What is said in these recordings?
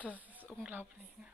Das ist unglaublich, ne?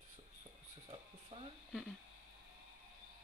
Das ist, ist das abgefallen?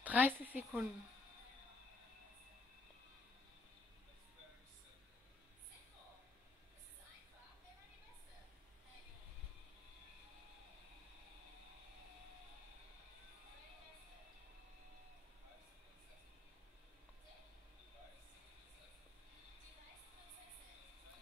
30 Sekunden.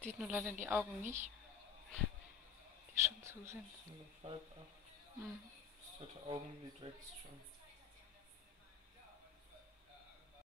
Sieht nur leider die Augen nicht, zu sind. Nur halb acht. Mhm. Das dritte Augenlid wächst schon.